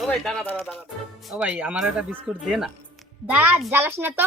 ও ভাই দাঁড়া দাঁড়া দাঁড়া দাঁড়া। ও ভাই আমার একটা বিস্কুট দে না। দাঁড়া জ্বালাস না তো।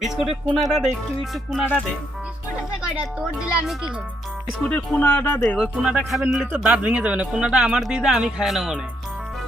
বিস্কুটের কোনাটা দে একটু একটু কোনাটা দে। বিস্কুট আছে কয়টা? তোর দিলে আমি কি খাব বিস্কুটের কোনাটা দে ওই কোনাটা খাবে নিলে তো দাঁত ভেঙে যাবে না। কোনাটা আমার দিয়ে দে আমি খাই না মনে।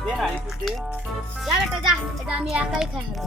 দে না একটু দে। যা বেটা যা এটা আমি একাই খাই হলো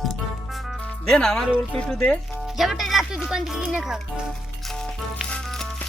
দে না আমার অল্প একটু দে। যা বেটা যা তুই দোকান থেকে কিনে খাব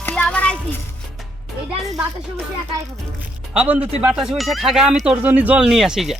তুই আবার আইছিস? এটা আমি বাতাসে বসে একাই খাব। হ্যাঁ বন্ধু তুই বাতাসে বসে খাগা আমি তোর জন্য জল নিয়ে আসি গে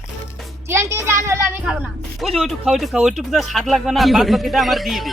তুই জান হলে আমি খাব না। ওই যে ওইটুকু খাও ওইটুকু খাও ওইটুকু স্বাদ লাগবে না বাদ বাকিটা আমার দিয়ে দে।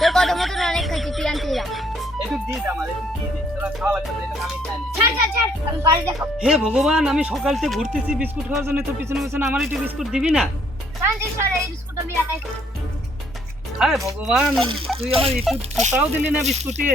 তোর কত মতন অনেক খাইছি তোরা হে ভগবান আমি সকাল থেকে ঘুরতেছি বিস্কুট খাওয়ার জন্য তো পিছনে পিছনে আমার একটু বিস্কুট দিবি না? হায় ভগবান তুই আমার একটু ফোটাও দিলি না বিস্কুটে।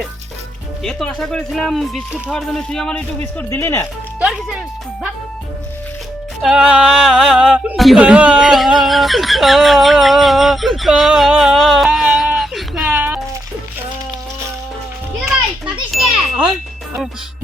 এ তো আশা করেছিলাম বিস্কুট খাওয়ার জন্য তুই আমার একটু বিস্কুট দিলি না তোর কিসের বিস্কুট ভাগ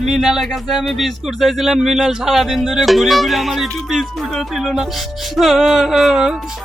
মিনালের কাছে আমি বিস্কুট চাইছিলাম মিনাল সারাদিন ধরে ঘুরে ঘুরে আমার একটু বিস্কুটও দিল না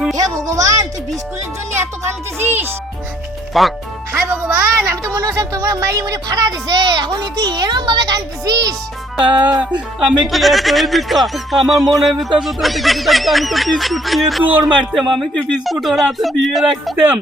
হে ভগবান তুই বিস্কুটের জন্য এত কাঁদতেছিস হচ্ছে তোমার মারি মুড়ি ফাটা দিছে। এখন তুই এরকম ভাবে কাঁদতেছিস? আমি কি এতই বিকা আমার মনের ভিতর তো তোর কিছু থাকতো আমি তো বিস্কুট নিয়ে দৌড় মারতাম আমি কি বিস্কুট ওর হাতে দিয়ে রাখতাম?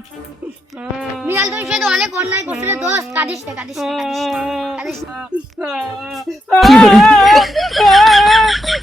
মিনাল তুই সেটা অনেক অন্যায় করছিলে দোষ কাঁদিস না কাঁদিস না কাঁদিস না, কাঁদিস না।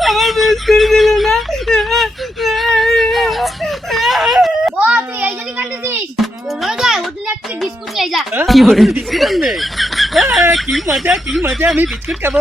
আমার বিস্কুট দিল না ও তুই এই জন্য কাঁদতেছিস রোজ যায় হোটেলে একটা বিস্কুট নিয়ে যা কি বিস্কুট আনবে? কি মজা কি মজা আমি বিস্কুট খাব